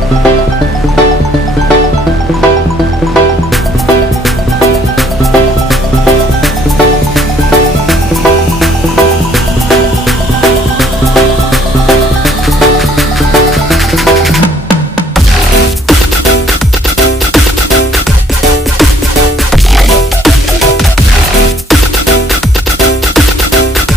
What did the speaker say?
Bye.